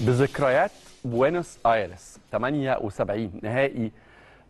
بذكريات بوينوس آيرس 78 نهائي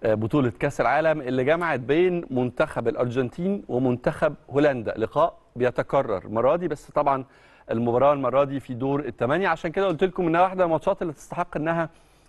آه، بطولة كأس العالم اللي جمعت بين منتخب الأرجنتين ومنتخب هولندا. لقاء بيتكرر المرة دي بس طبعا المباراة المرة دي في دور الثمانية عشان كده قلت لكم إنها واحدة من الماتشات اللي تستحق إنها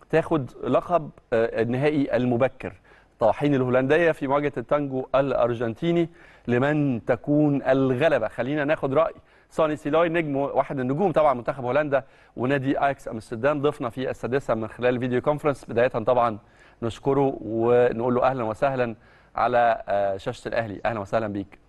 تاخد لقب آه، النهائي المبكر. طواحين الهولندية في مواجهة التانجو الأرجنتيني لمن تكون الغلبة. خلينا ناخد رأي سوني سيلوي نجم واحد النجوم طبعا منتخب هولندا ونادي آياكس أمستردام. ضيفنا في السادسة من خلال ال video conference. بداية طبعا نشكره ونقول له أهلا وسهلا على آه، شاشة الأهلي. أهلا وسهلا بيك.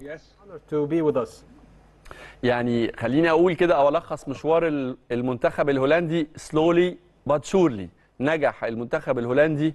Yes. honor to be with us. يعني خليني أقول كده أو ألخص مشوار ال- المنتخب الهولندي slowly but surely نجح المنتخب الهولندي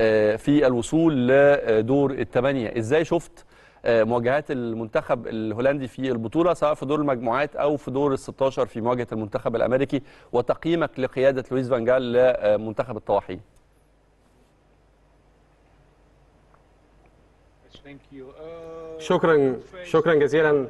آه، في الوصول لدور الثمانيه إزاي شفت مواجهات المنتخب الهولندي في البطولة سواء في دور المجموعات أو في دور ال 16 في مواجهة المنتخب الأمريكي وتقييمك لقيادة لويس فانجال لمنتخب الطواحين. Uh, شكراً- شكراً جزيلاً.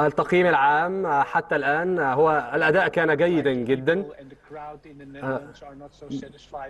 التقييم العام حتى الآن هو الأداء كان جيدا جدا.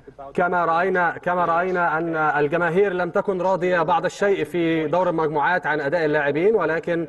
about كما رأينا كما رأينا أن الجماهير لم تكن راضية بعض الشيء في دور المجموعات عن أداء اللاعبين ولكن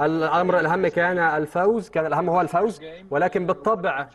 الأمر الأهم كان الفوز كان الأهم هو الفوز. ولكن بالطبع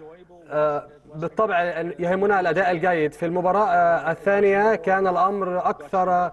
آه، بالطبع يهمنا الأداء الجيد. في المباراة آه، الثانية كان الأمر أكثر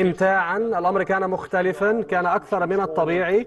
امتاعا الأمر كان مختلفا كان أكثر من الطبيعي.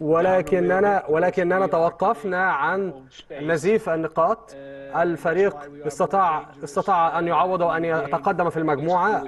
ولكننا ولكننا توقفنا عن نزيف النقاط. الفريق استطاع استطاع أن يعوض وأن يتقدم في المجموعة.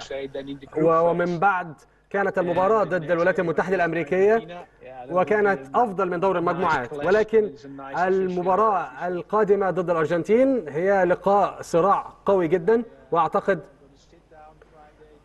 ومن بعد كانت المباراة ضد الولايات المتحدة الأمريكية. وكانت أفضل من دور المجموعات. ولكن المباراة القادمة ضد الأرجنتين هي لقاء صراع قوي جدا. وأعتقد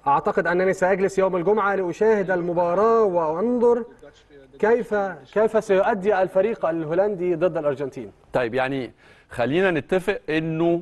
أعتقد أنني سأجلس يوم الجمعة لأشاهد المباراة وأنظر كيف كيف سيؤدي الفريق الهولندي ضد الأرجنتين. طيب يعني خلينا نتفق إنه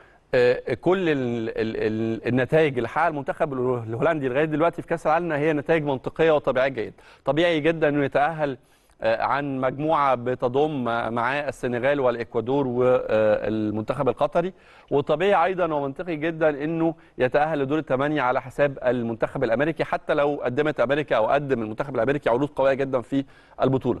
آه، كل ال ال ال النتائج اللي حققها المنتخب الهولندي لغاية دلوقتي في كأس العالم هي نتائج منطقية وطبيعية جدا. طبيعي جدا إنه يتأهل عن مجموعة بتضم معاه السنغال والإكوادور والمنتخب القطري. وطبيعي أيضا ومنطقي جدا إنه يتأهل لدور الثمانيه على حساب المنتخب الأمريكي حتى لو قدمت أمريكا أو قدم المنتخب الأمريكي عروض قوية جدا في البطولة.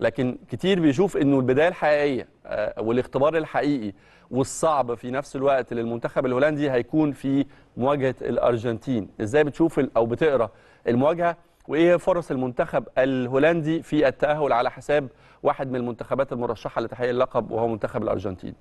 لكن كتير بيشوف إنه البداية الحقيقية آه، والاختبار الحقيقي والصعب في نفس الوقت للمنتخب الهولندي هيكون في مواجهة الأرجنتين. إزاي بتشوف أو بتقرأ المواجهة؟ وإيه فرص المنتخب الهولندي في التأهل على حساب واحد من المنتخبات المرشحة لتحقيق اللقب وهو منتخب الأرجنتين؟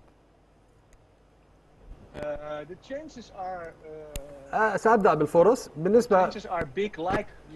آه، سأبدأ بالفرص.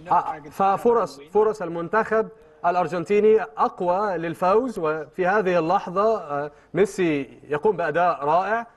know آه، ففرص. فرص المنتخب الأرجنتيني أقوى للفوز وفي هذه اللحظة آه، ميسي يقوم بأداء رائع.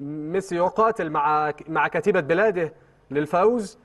ميسي يقاتل مع مع كتيبة بلاده للفوز.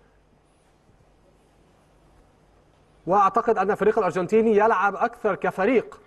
وأعتقد أن الفريق الأرجنتيني يلعب أكثر كفريق.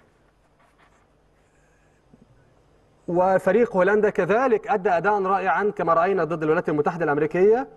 وفريق هولندا كذلك أدى أداء رائعا كما رأينا ضد الولايات المتحدة الأمريكية.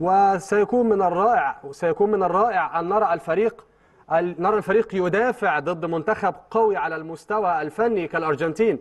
وسيكون من الرائع سيكون من الرائع أن نرى الفريق ال- نرى الفريق يدافع ضد منتخب قوي على المستوى الفني كالأرجنتين.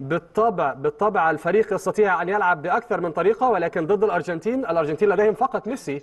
بالطبع بالطبع الفريق يستطيع أن يلعب بأكثر من طريقة ولكن ضد الأرجنتين الأرجنتين لديهم فقط ميسي.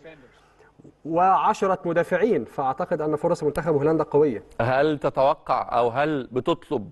وعشرة مدافعين فأعتقد أن فرص منتخب هولندا قوية. هل تتوقع أو هل بتطلب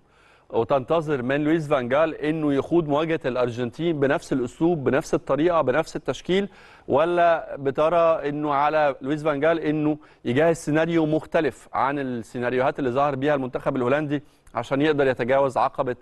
وتنتظر من لويس فانجال إنه يخوض مواجهة الأرجنتين بنفس الأسلوب بنفس الطريقة بنفس التشكيل ولا بترى إنه على لويس فانجال إنه يجهز سيناريو مختلف عن السيناريوهات اللي ظهر بيها المنتخب الهولندي عشان يقدر يتجاوز عقبة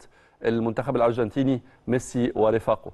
المنتخب الأرجنتيني ميسي ورفاقه؟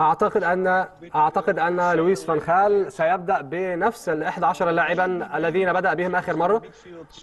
أعتقد ان أعتقد أن لويس فان خال سيبدأ بنفس ال 11 لاعبا الذين بدأ بهم آخر مرة.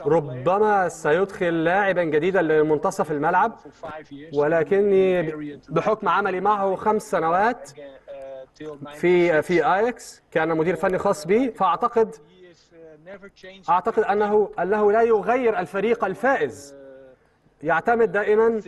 ربما سيدخل لاعبا جديدا لمنتصف الملعب. ولكني بحكم عملي معه خمس سنوات في في آياكس كان مدير فني خاص بي. فاعتقد أعتقد انه أنه لا يغير الفريق الفائز. يعتمد دائما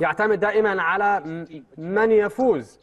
يعتمد دائما على من يفوز.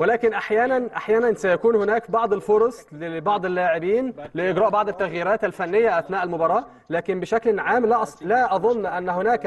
ولكن أحيانا أحيانا سيكون هناك بعض الفرص لبعض اللاعبين لإجراء بعض التغييرات الفنية أثناء المباراة. لكن بشكل عام لا. لا أظن أن هناك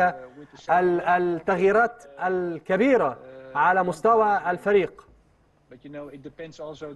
ال- التغييرات الكبيرة على مستوى الفريق.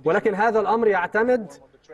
ولكن هذا الأمر يعتمد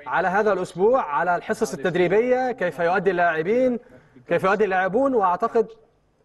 على هذا الأسبوع على الحصص التدريبية كيف يؤدي اللاعبين كيف يؤدي اللاعبون واعتقد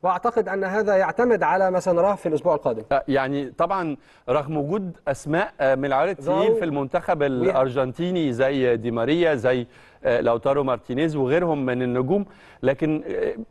وأعتقد أن هذا يعتمد على ما سنراه في الأسبوع القادم. آه، يعني طبعا رغم وجود أسماء آه، من العيار التقيل زو- في المنتخب الأرجنتيني زي دي ماريا زي آه، لوتارو مارتينيز وغيرهم من النجوم. لكن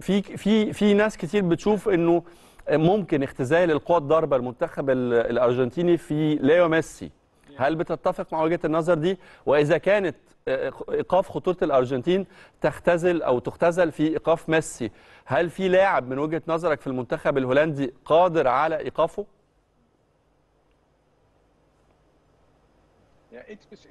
في في في ناس كتير بتشوف إنه ممكن اختزال القوى الضاربة المنتخب ال- الأرجنتيني في ليو ميسي. هل بتتفق مع وجهة النظر دي؟ وإذا كانت آه، إيقاف خطورة الأرجنتين تختزل أو تختزل في إيقاف ميسي هل في لاعب من وجهة نظرك في المنتخب الهولندي قادر على إيقافه؟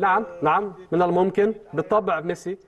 نعم Uh, نعم من الممكن بالطبع ميسي.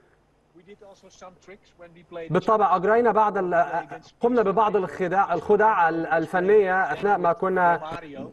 بالطبع أجرينا بعض ال- قمنا ببعض الخداع الخدع ال- الفنية أثناء ما كنا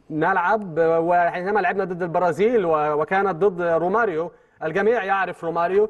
نلعب وحينما لعبنا ضد البرازيل وكانت ضد روماريو الجميع يعرف روماريو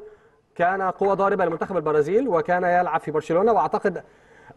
كان قوة ضاربة لمنتخب البرازيل وكان يلعب في برشلونة وأعتقد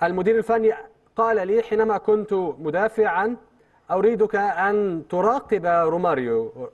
المدير الفني قال لي حينما كنت مدافعا أريدك أن تراقب روماريو.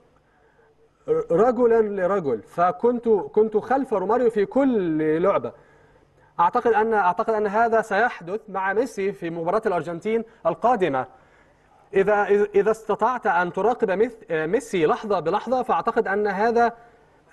رجلا لرجل فكنت كنت خلف روماريو في كل لعبة. أعتقد أن أعتقد أن هذا سيحدث مع ميسي في مباراة الأرجنتين القادمة. إذا إذا استطعت أن تراقب ميسي لحظة بلحظة فأعتقد أن هذا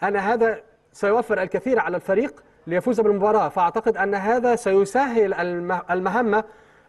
أن هذا سيوفر الكثير على الفريق ليفوز بالمباراة. فأعتقد أن هذا سيسهل الم- المهمة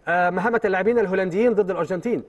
مهمة اللاعبين الهولنديين ضد الأرجنتين.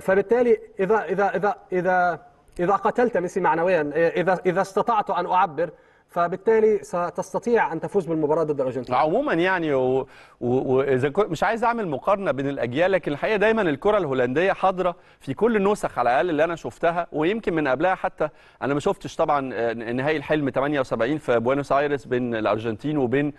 فبالتالي إذا إذا إذا إذا إذا قتلت ميسي معنويا إذا إذا استطعت أن أعبر فبالتالي ستستطيع أن تفوز بالمباراة ضد الأرجنتين. عموما يعني و- و- واذا كنت مش عايز أعمل مقارنة بين الأجيال لكن الحقيقة دايما الكرة الهولندية حاضرة في كل النسخ على الأقل اللي أنا شفتها ويمكن من قبلها حتى أنا ما شفتش طبعا آه، نهائي الحلم 78 في بوينوس ايرس بين الأرجنتين وبين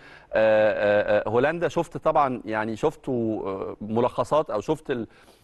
آه، آه، هولندا. شفت طبعا يعني شفت ملخصات أو شفت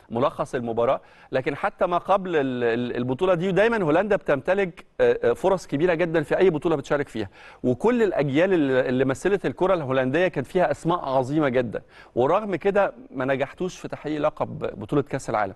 ملخص المباراة لكن حتى ما قبل ال- ال- البطولة دي دايما هولندا بتمتلك آه، آه، فرص كبيرة جدا في أي بطولة بتشارك فيها. وكل الأجيال اللي مثلت الكرة الهولندية كان فيها أسماء عظيمة جدا. ورغم كده ما نجحتوش في تحقيق لقب بطولة كأس العالم.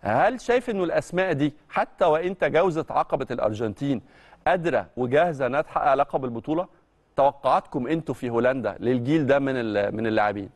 هل شايف إنه الأسماء دي حتى وإن تجاوزت عقبة الأرجنتين قادرة وجاهزة إنها تحقق لقب البطولة؟ توقعاتكم أنتوا في هولندا للجيل ده من من اللاعبين؟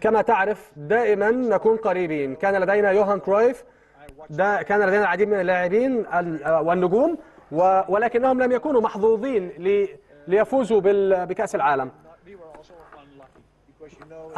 كما تعرف دائما نكون قريبين. كان لدينا يوهان كرويف ده كان لدينا العديد من اللاعبين ال- والنجوم ولكنهم لم يكونوا محظوظين لي- ليفوزوا بكأس العالم.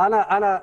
أنا أنا.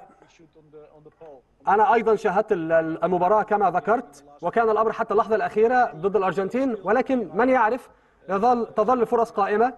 أنا أيضا شاهدت ال- ال- المباراة كما ذكرت وكان الأمر حتى اللحظة الأخيرة ضد الأرجنتين ولكن من يعرف يظل تظل الفرص قائمة.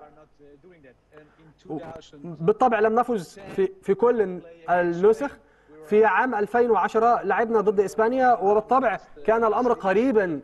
بالطبع لم نفز في في كل النسخ في عام 2010 لعبنا ضد إسبانيا وبالطبع كان الأمر قريبا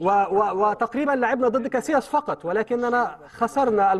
و و وتقريبا لعبنا ضد كاسياس فقط ولكننا خسرنا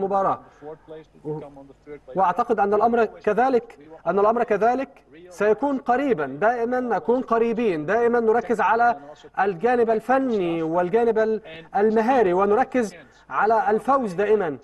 place. وأعتقد أن الأمر كذلك أن الأمر كذلك سيكون قريبا دائما نكون قريبين دائما نركز على الجانب الفني والجانب ال- المهاري ونركز على الفوز دائما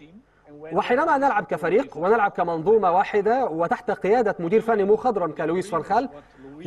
وحينما نلعب كفريق ونلعب كمنظومة واحدة وتحت قيادة مدير فني مخضرم كلويس فان خال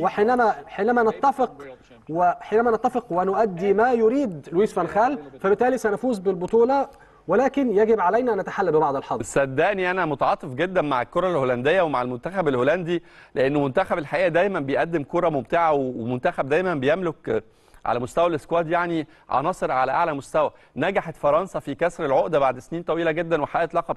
وحينما حينما نتفق وحينما نتفق ونؤدي ما يريد لويس فان خال فبالتالي سنفوز بالبطولة ولكن يجب علينا أن نتحلى ببعض الحظ. صدقني أنا متعاطف جدا مع الكرة الهولندية ومع المنتخب الهولندي لأنه منتخب الحقيقة دايما بيقدم كرة ممتعة ومنتخب دايما بيملك على مستوى السكواد يعني عناصر على أعلى مستوى. نجحت فرنسا في كسر العقدة بعد سنين طويلة جدا وحققت لقب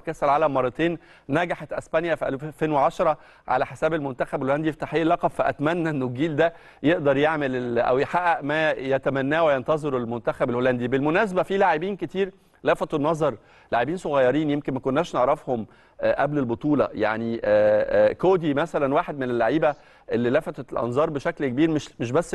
كأس العالم مرتين. نجحت أسبانيا في 2010 على حساب المنتخب الهولندي. في تحقيق اللقب فأتمنى انه الجيل ده يقدر يعمل أو يحقق ما يتمناه وينتظره المنتخب الهولندي. بالمناسبة في لاعبين كتير لفتوا النظر لاعبين صغيرين يمكن ما كناش نعرفهم آه، قبل البطولة. يعني آه، آه، كودي مثلا واحد من اللعيبة اللي لفتت الأنظار بشكل كبير مش مش بس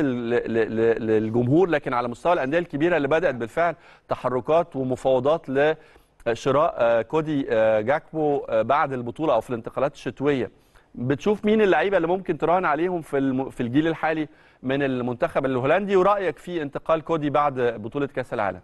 للجمهور لكن على مستوى الأندية الكبيرة اللي بدأت بالفعل تحركات ومفاوضات لشراء كودي جاكبو بعد البطولة أو في الانتقالات الشتوية. بتشوف مين اللعيبة اللي ممكن تراهن عليهم في في الجيل الحالي من المنتخب الهولندي؟ ورأيك في انتقال كودي بعد بطولة كأس العالم؟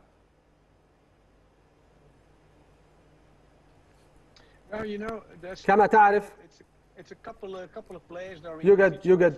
That are يوجد- يوجد-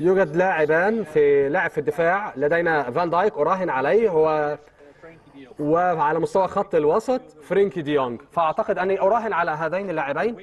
يوجد لاعبان في لاعب في الدفاع. لدينا فان دايك أراهن عليه. هو uh. وعلى مستوى خط الوسط فرينكي ديونغ فأعتقد أني أراهن على هذين اللاعبين.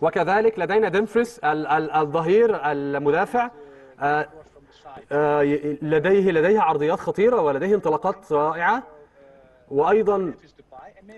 وكذلك لدينا ديمفريس ال- ال- الظهير المدافع. آه، side. آه، ي- لديه لديه عرضيات خطيرة ولديه انطلاقات رائعة. وأيضا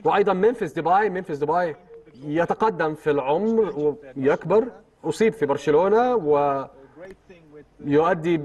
وأيضا ممفيس ديباي ممفيس ديباي يتقدم في العمر ويكبر أصيب في برشلونة و a great thing with يؤدي with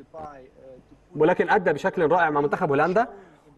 Depay to put ولكن أدى بشكل رائع مع منتخب هولندا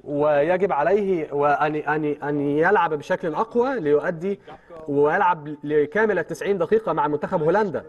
ويجب عليه وان ان أن يلعب بشكل أقوى ليؤدي ويلعب لكامل 90 دقيقة مع منتخب هولندا.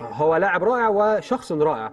هو لاعب رائع وشخص رائع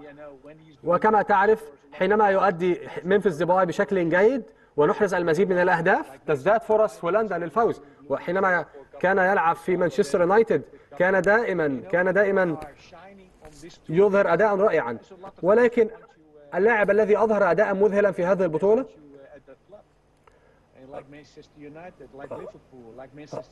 وكما تعرف حينما يؤدي ممفيس ديباي بشكل جيد ونحرز المزيد من الأهداف. تزداد فرص هولندا للفوز وحينما كان يلعب في مانشستر يونايتد كان دائما كان دائما يظهر اداء رائعا. ولكن اللاعب الذي أظهر اداء مذهلا في هذه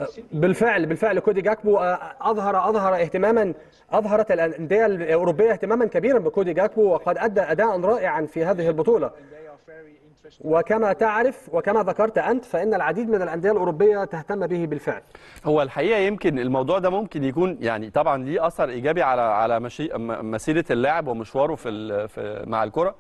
City. بالفعل بالفعل. كودي جاكبو آه، أظهر أظهر اهتماما أظهرت الأندية الأوروبية اهتماما كبيرا بكودي جاكبو وقد أدى اداء رائعا في هذه البطولة And they are very interested. وكما تعرف وكما ذكرت أنت فإن العديد من الأندية الأوروبية تهتم به بالفعل. هو الحقيقة يمكن الموضوع ده ممكن يكون يعني طبعا ليه أثر إيجابي على على مشي م- مسيرة اللاعب ومشواره في, في مع الكرة.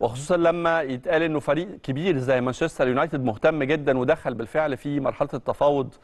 وخصوصا لما يتقال إنه فريق كبير زي مانشستر يونايتد مهتم جدا ودخل بالفعل في مرحلة التفاوض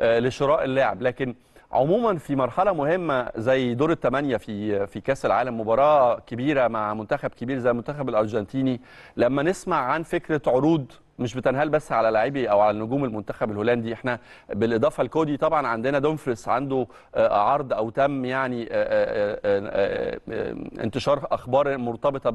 آه، لشراء اللاعب. لكن عموما في مرحلة مهمة زي دور الثمانيه في في كأس العالم مباراة كبيرة مع منتخب كبير زي المنتخب الأرجنتيني. لما نسمع عن فكرة عروض مش بتنهال بس على لاعبي أو على نجوم المنتخب الهولندي. إحنا بالإضافة لكودي طبعا عندنا دومفريس عنده آه، عرض أو تم يعني آه، آه، آه، آه، انتشار أخبار مرتبطة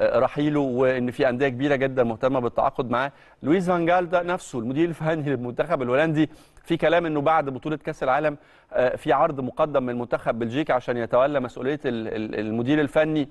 برحيله وإن في أندية كبيرة جدا مهتمة بالتعاقد معاه. لويس فان جال ده نفسه المدير الفني للمنتخب الهولندي في كلام إنه بعد بطولة كأس العالم آه، في عرض مقدم من منتخب بلجيكا عشان يتولى مسؤولية ال- ال- المدير الفني.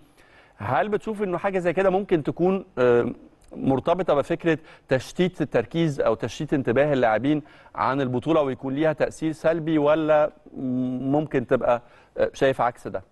هل بتشوف إنه حاجة زي كده ممكن تكون آه، مرتبطة بفكرة تشتيت التركيز أو تشتيت انتباه اللاعبين عن البطولة ويكون ليها تأثير سلبي ولا ممكن تبقى آه، شايف عكس ده.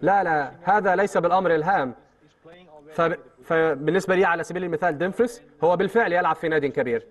لا لا هذا ليس بالأمر الهام. فبالنسبة لي على سبيل المثال ديمفريس هو بالفعل يلعب في نادي كبير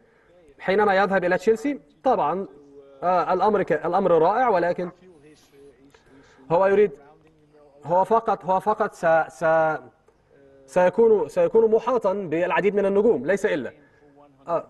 حينما يذهب إلى تشيلسي طبعا آه الأمر. الأمر رائع ولكن هو يريد هو فقط هو فقط س... س... سيكون سيكون محاطا بالعديد من النجوم ليس إلا آه.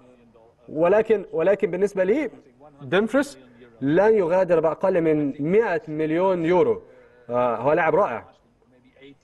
ولكن ولكن بالنسبة لي ديمفريس لن يغادر بأقل من 100 مليون يورو آه هو لاعب رائع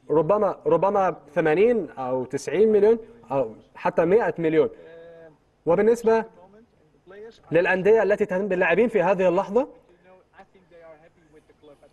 ربما ربما 80 أو 90 مليون أو حتى 100 مليون وبالنسبة للأندية التي تهتم باللاعبين في هذه club.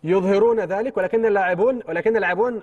يظهرون ذلك ولكن اللاعبون ولكن اللاعبون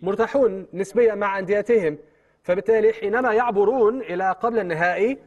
مرتاحون نسبيا مع أنديتهم. فبالتالي حينما يعبرون إلى قبل النهائي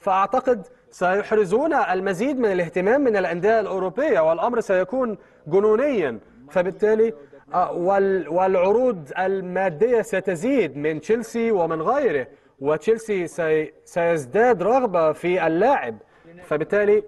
فأعتقد سيحرزون المزيد من الاهتمام من الأندية الأوروبية والأمر سيكون جنونيا. فبالتالي آه، وال- والعروض المادية ستزيد من تشيلسي ومن غيره وتشيلسي سي سيزداد رغبة في اللاعب. فبالتالي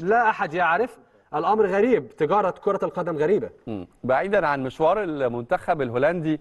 لا أحد يعرف الأمر غريب تجارة كرة القدم غريبة. مم. بعيدا عن مشوار المنتخب الهولندي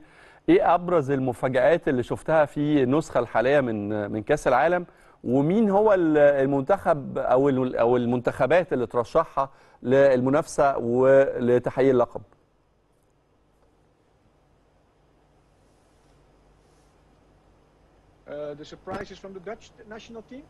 إيه أبرز المفاجآت اللي شفتها في النسخة الحالية من من كأس العالم؟ ومين هو ال- المنتخب أو أو المنتخبات اللي ترشحها للمنافسة ولتحقيق اللقب؟ Uh, the surprises from the Dutch national team?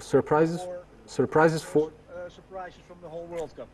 surprises or surprises for uh, surprises from the whole World Cup?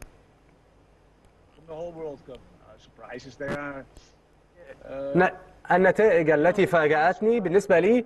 From the whole World Cup. Uh, surprises, they are. Uh, ن- النتائج التي فاجأتني بالنسبة لي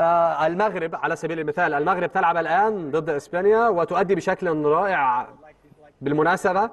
آه، المغرب على سبيل المثال المغرب تلعب الآن ضد إسبانيا وتؤدي بشكل رائع بالمناسبة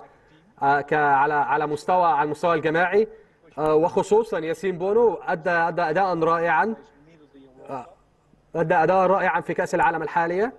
آه، على على مستوى على المستوى الجماعي آه، وخصوصا ياسين بونو أدى أدى أداء رائعا آه، أدى أداء رائعا في كأس العالم الحالية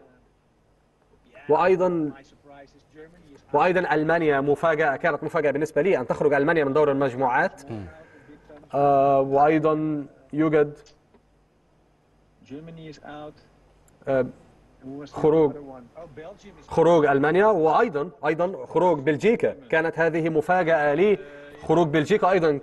is وأيضا ألمانيا مفاجاه كانت مفاجأة بالنسبة لي أن تخرج ألمانيا من دور المجموعات آه وأيضا يوجد. آه خروج. خروج ألمانيا وأيضا أيضا خروج بلجيكا كانت هذه مفاجأة لي خروج بلجيكا أيضا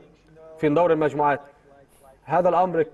في دور المجموعات هذا الامر.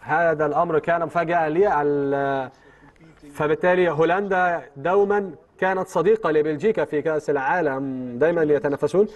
هذا الأمر كان مفاجأة لي ال- فبالتالي هولندا دوما كانت صديقة لبلجيكا في كأس العالم دائما يتنافسون.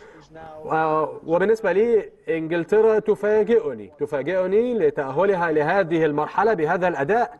وبالنسبة لي إنجلترا تفاجئني تفاجئني لتأهلها لهذه المرحلة بهذا الأداء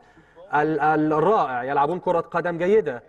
ال- ال- الرائع. يلعبون كرة قدم جيدة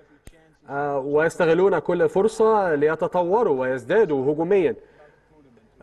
آه، ويستغلون كل فرصة ليتطوروا ويزدادوا هجوميا.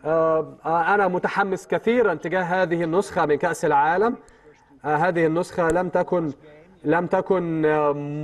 آه، آه، أنا متحمس كثيرا تجاه هذه النسخة من كأس العالم. هذه النسخة لم تكن لم تكن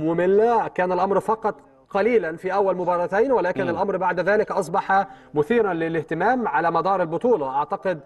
مملة كان الأمر فقط قليلا في أول مباراتين ولكن الأمر بعد ذلك أصبح مثيرا للاهتمام على مدار البطولة. أعتقد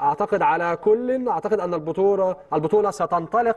أعتقد على كل أعتقد أن البطولة البطولة ستنطلق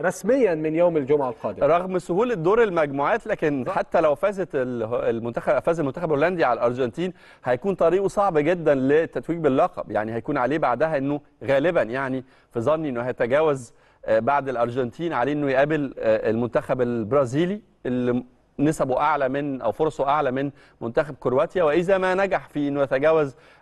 رسميا من يوم الجمعة القادم. رغم سهوله دور المجموعات لكن حتى لو فازت ال- المنتخب فاز المنتخب الهولندي على الأرجنتين هيكون طريقه صعب جدا للتتويج باللقب. يعني هيكون عليه بعدها إنه غالبا يعني في ظني إنه هيتجاوز بعد الأرجنتين عليه إنه يقابل آه، المنتخب البرازيلي اللي نسبه أعلى من أو فرصه أعلى من منتخب كرواتيا. وإذا ما نجح في إنه يتجاوز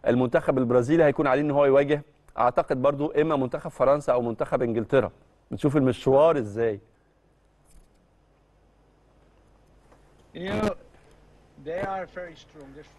المنتخب البرازيلي هيكون عليه ان هو يواجه أعتقد برضو إما منتخب فرنسا أو منتخب إنجلترا. نشوف المشوار إزاي.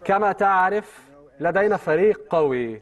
كما تعرف لدينا فريق قوي.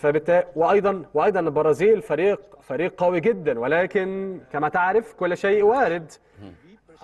فبالتالي وأيضا وأيضا البرازيل فريق فريق قوي جدا ولكن كما تعرف كل شيء وارد.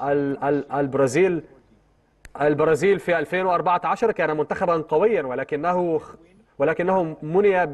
ال ال البرازيل البرازيل في 2014 كان منتخبا قويا ولكنه ولكنه مني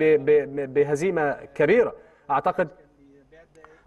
بهزيمة كبيرة. أعتقد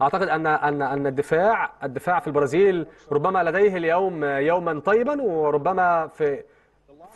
أعتقد أن أن أن الدفاع الدفاع في البرازيل ربما لديه اليوم يوما طيبا وربما في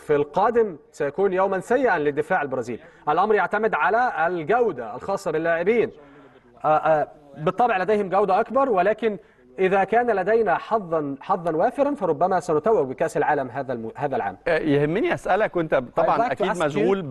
في القادم سيكون يوما سيئا للدفاع البرازيلي الأمر يعتمد على الجودة الخاصة باللاعبين. آه، آه، بالطبع لديهم جودة أكبر ولكن إذا كان لدينا حظا حظا وافرا فربما سنتوج بكأس العالم هذا الم... هذا العام يهمني أسألك وأنت طبعا you- مشغول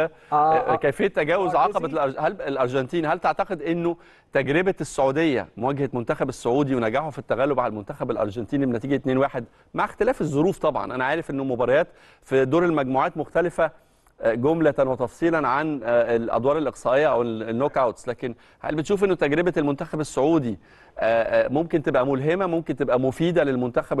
آه. تجاوز آه، عقبة busy. الأرج- هل الأرجنتين هل تعتقد إنه تجربة السعودية مواجهة منتخب السعودي ونجاحه في التغلب على المنتخب الأرجنتيني بنتيجة 2-1 مع اختلاف الظروف طبعا أنا عارف إنه مباريات في دور المجموعات مختلفة آه، جملة وتفصيلا عن آه، الأدوار الإقصائية أو ال- ال knock outs لكن هل بتشوف إنه تجربة المنتخب السعودي آه، ممكن تبقى ملهمة ممكن تبقى مفيدة للمنتخب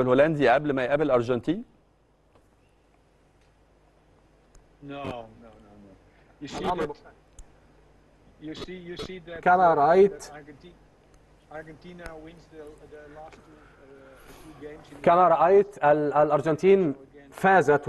الهولندي قبل ما يقابل الارجنتين. كما. In كما رايت ال- الارجنتين فازت.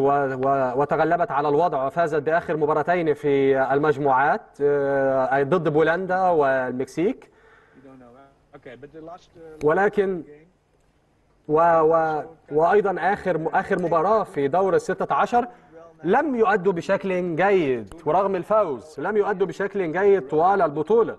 وتغلبت على الوضع وفازت بآخر مباراتين في المجموعات آه، ضد بولندا والمكسيك. Uh, ولكن. و... و... وأيضا آخر آخر مباراة في دور ال 16 لم يؤدوا بشكل جيد ورغم الفوز لم يؤدوا بشكل جيد طوال البطولة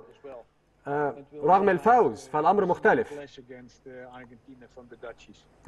رغم الفوز فالأمر مختلف.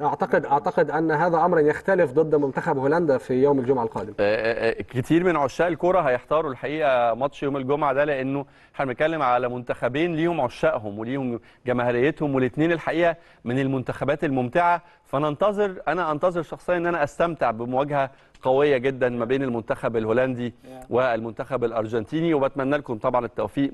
اعتقد أعتقد أن هذا أمر يختلف ضد منتخب هولندا في يوم الجمعة القادم آه، آه، كتير من عشاق الكرة هيحتاروا الحقيقة ماتش يوم الجمعة ده لأنه إحنا بنتكلم على منتخبين ليهم عشاقهم وليهم جماهيريتهم والاثنين الحقيقة من المنتخبات الممتعة فننتظر أنا أنتظر شخصيا أن أنا أستمتع بمواجهة قوية جدا ما بين المنتخب الهولندي والمنتخب الأرجنتيني وبتمنى لكم طبعا التوفيق.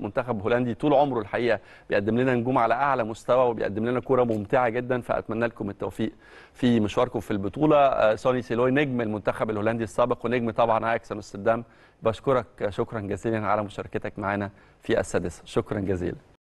منتخب هولندي طول عمره الحقيقة بيقدم لنا نجوم على أعلى مستوى وبيقدم لنا كرة ممتعة جدا فأتمنى لكم التوفيق في مشواركم في البطولة. آه، سوني سيلوي نجم المنتخب الهولندي السابق ونجم طبعا آياكس أمستردام. بشكرك شكرا جزيلا على مشاركتك معنا في السادسة. شكرا جزيلا.